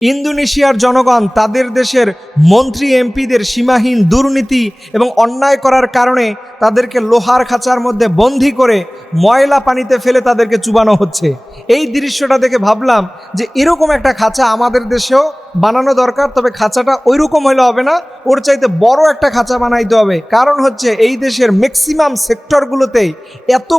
ইন্দোনেশিয়ার জনগণ তাদের দেশের মন্ত্রী, এমপিদের সীমাহীন দুর্নীতি এবং অন্যায় করার কারণে তাদেরকে লোহার খাঁচার মধ্যে বন্দি করে ময়লা পানিতে ফেলে তাদেরকে চুবানো হচ্ছে। এই দৃশ্যটা দেখে ভাবলাম যে এরকম একটা খাঁচা আমাদের দেশেও বানানো দরকার, তবে খাঁচাটা ওই রকম হলে হবে না। ওর চাইতে বড় একটা খাঁচা বানাইতে হবে। কারণ হচ্ছে এই দেশের ম্যাক্সিমাম সেক্টরগুলোতেই এত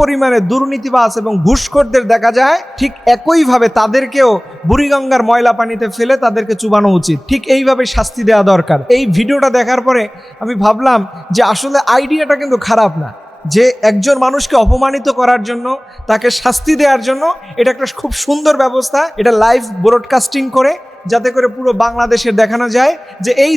পরিমাণে দুর্নীতিবাজ এবং ঘুষখোরদের দেখা যায়, ঠিক একইভাবে তাদেরকেও বুড়িগঙ্গার ময়লা পানিতে ফেলে তাদেরকে চুবানো উচিত। ঠিক এইভাবে শাস্তি দেওয়া দরকার। এই ভিডিওটা দেখার পরে আমি ভাবলাম যে আসলে আইডিয়াটা কিন্তু খারাপ না। যে একজন মানুষকে অপমানিত করার জন্য, তাকে শাস্তি দেওয়ার জন্য, এটা একটা খুব সুন্দর ব্যবস্থা। এটা লাইভ ব্রডকাস্টিং করে, যাতে করে পুরো বাংলাদেশের দেখানো যায় যে এই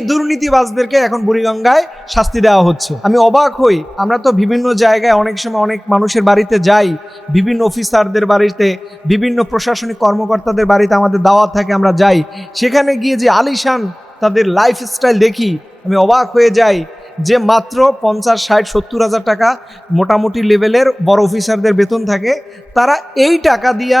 দুর্নীতিবাজদেরকে এখন বুড়িগঙ্গায় শাস্তি দেওয়া হচ্ছে। আমি অবাক হই। আমরা তো বিভিন্ন জায়গায় অনেক সময় অনেক মানুষের বাড়িতে যাই। বিভিন্ন অফিসারদের বাড়িতে, বিভিন্ন প্রশাসনিক কর্মকর্তাদের বাড়িতে আমাদের দাওয়াত থাকে, আমরা যাই। সেখানে গিয়ে যে আলিশান তাদের লাইফস্টাইল দেখি, আমি অবাক হয়ে যাই। যে মাত্র পঞ্চাশ, ষাট, সত্তর হাজার টাকা মোটামুটি লেভেলের বড় অফিসারদের বেতন থাকে, তারা এই টাকা দিয়া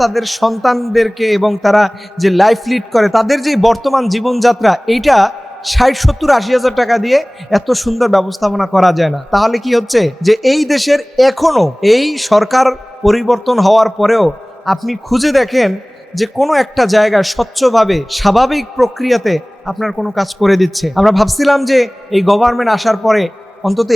তাদের সন্তানদেরকে এবং তারা যে লাইফ লিড করে, তাদের যে বর্তমান জীবনযাত্রা, এইটা ষাট, সত্তর, আশি হাজার টাকা দিয়ে এত সুন্দর ব্যবস্থাপনা করা যায় না। তাহলে কি হচ্ছে যে এই দেশের এখনও এই সরকার পরিবর্তন হওয়ার পরেও আপনি খুঁজে দেখেন যে কোনো একটা জায়গায় স্বচ্ছভাবে, স্বাভাবিক প্রক্রিয়াতে আপনার কোনো কাজ করে দিচ্ছে। আমরা ভাবছিলাম যে এই গভর্নমেন্ট আসার পরে অন্তত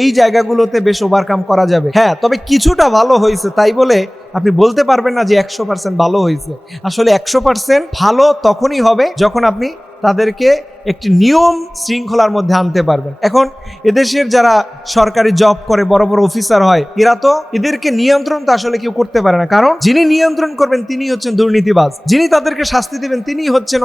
এই জায়গাগুলোতে বেশ ওভারকাম করা যাবে। হ্যাঁ তবে কিছুটা ভালো হয়েছে তাই বলে আপনি বলতে পারবেন না যে একশো পার্সেন্ট ভালো হয়েছে। আসলে একশো পার্সেন্ট ভালো তখনই হবে যখন আপনি তাদেরকে একটি নিয়ম শৃঙ্খলার মধ্যে আনতে পারবেন। এখন এদেশের যারা সরকারি জব করে, বড় বড় অফিসার হয়, এরা তো এদেরকে নিয়ন্ত্রণ তো আসলে কেউ করতে পারে না। কারণ যিনি নিয়ন্ত্রণ করবেন তিনি হচ্ছেন দুর্নীতিবাজ। যিনি তাদেরকে শাস্তি দিবেন তিনি হচ্ছেন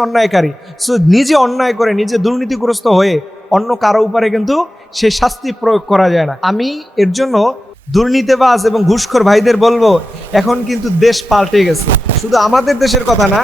অন্যায়কারী। সো নিজে অন্যায় করে, নিজে দুর্নীতিগ্রস্ত হয়ে অন্য কারও উপরে কিন্তু সেই শাস্তি প্রয়োগ করা যায় না। আমি এর জন্য দুর্নীতিবাজ এবং ঘুষখোর ভাইদের বলব, এখন কিন্তু দেশ পাল্টে গেছে। শুধু আমাদের দেশের কথা না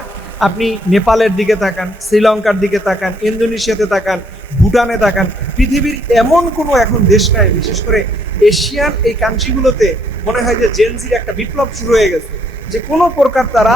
আপনি নেপালের দিকে তাকান, শ্রীলঙ্কার দিকে তাকান, ইন্দোনেশিয়াতে তাকান, ভুটানে তাকান, পৃথিবীর এমন কোনো এখন দেশ নাই, বিশেষ করে এশিয়ান এই কান্ট্রিগুলোতে মনে হয় যে জেনজির একটা বিপ্লব শুরু হয়ে গেছে, যে কোনো প্রকার তারা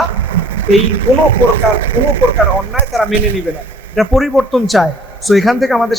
এই কোনো প্রকার কোনো প্রকার অন্যায় তারা মেনে নিবে না। এটা পরিবর্তন চায়। সো এখান থেকে আমাদের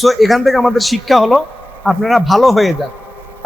সো এখান থেকে আমাদের শিক্ষা হলো, আপনারা ভালো হয়ে যান।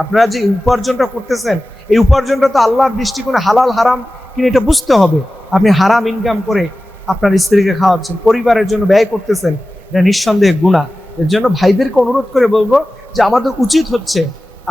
আপনারা যে উপার্জনটা করতেছেন, এই উপার্জনটা তো আল্লাহর দৃষ্টিকোণে হালাল, হারাম, কিনা এটা বুঝতে হবে। আপনি হারাম ইনকাম করে আপনার স্ত্রীকে খাওয়াচ্ছেন, পরিবারের জন্য ব্যয় করতেছেন, এটা নিঃসন্দেহে গুণা এর জন্য ভাইদেরকে অনুরোধ করে বলব যে আমাদের উচিত হচ্ছে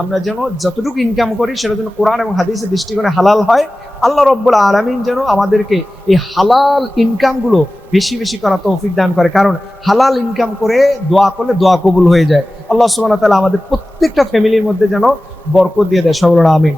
আমরা যেন যতটুকু ইনকাম করি সেটা যেন কোরআন এবং হাদিসের দৃষ্টিকোণে হালাল হয়। আল্লাহ রব্বুল আলমিন যেন আমাদেরকে এই হালাল ইনকামগুলো বেশি বেশি করা তৌফিক দান করে। কারণ হালাল ইনকাম করে দোয়া করলে দোয়া কবুল হয়ে যায়। আল্লাহ সুবাহ তালা আমাদের প্রত্যেকটা ফ্যামিলির মধ্যে যেন বরকত দিয়ে দেয়। সকল আমিন।